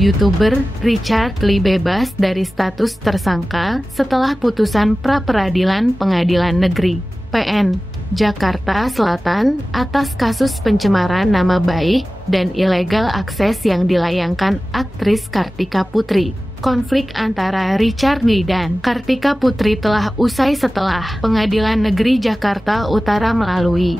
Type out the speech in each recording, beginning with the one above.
YouTuber Richard Lee bebas dari status tersangka setelah putusan pra-peradilan Pengadilan Negeri PN Jakarta Selatan atas kasus pencemaran nama baik dan ilegal akses yang dilayangkan aktris Kartika Putri. Konflik antara Richard Lee dan Kartika Putri telah usai setelah Pengadilan Negeri Jakarta Utara melalui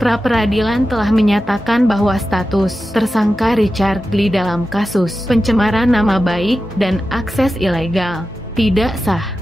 pra-peradilan telah menyatakan bahwa status tersangka Richard Lee dalam kasus pencemaran nama baik dan akses ilegal tidak sah.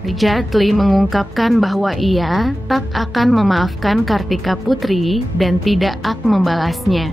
Richard Lee mengungkapkan bahwa ia tak akan memaafkan Kartika Putri dan tidak akan membalasnya.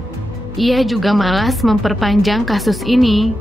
Ia juga malas memperpanjang kasus ini.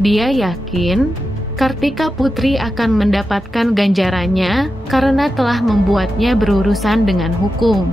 Dia yakin Kartika Putri akan mendapatkan ganjarannya karena telah membuatnya berurusan dengan hukum.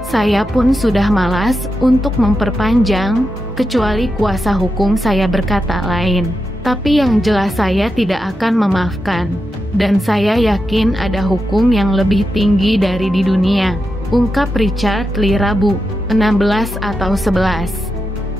Saya pun sudah malas untuk memperpanjang, kecuali kuasa hukum saya berkata lain. Tapi yang jelas saya tidak akan memaafkan, dan saya yakin ada hukum yang lebih tinggi dari di dunia. Ungkap Richard Lee Rabu, 16 atau 11.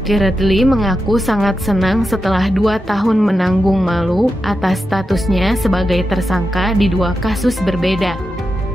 Jared Lee mengaku sangat senang setelah dua tahun menanggung malu atas statusnya sebagai tersangka di dua kasus berbeda.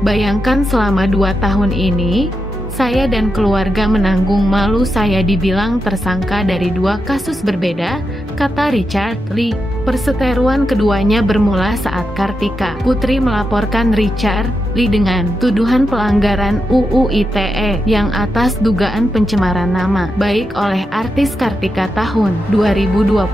Bayangkan selama dua tahun ini, saya dan keluarga menanggung malu saya dibilang tersangka dari dua kasus berbeda, kata Richard Lee. Perseteruan keduanya bermula saat Kartika Putri melaporkan Richard Lee dengan tuduhan pelanggaran UU ITE yang atas dugaan pencemaran nama baik oleh artis Kartika tahun 2021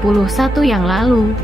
yang lalu.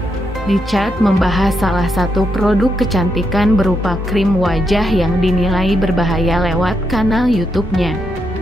Richard membahas salah satu produk kecantikan berupa krim wajah yang dinilai berbahaya lewat kanal YouTube-nya.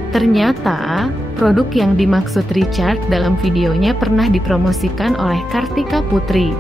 Ternyata, produk yang dimaksud Richard dalam videonya pernah dipromosikan oleh Kartika Putri.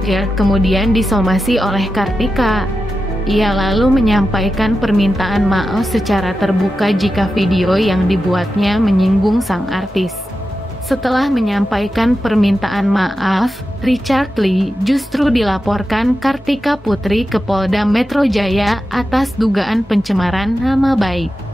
Richard kemudian disomasi oleh Kartika. Ia lalu menyampaikan permintaan maaf secara terbuka jika video yang dibuatnya menyinggung sang artis. Setelah menyampaikan permintaan maaf, Richard Lee justru dilaporkan Kartika Putri ke Polda Metro Jaya atas dugaan pencemaran nama baik.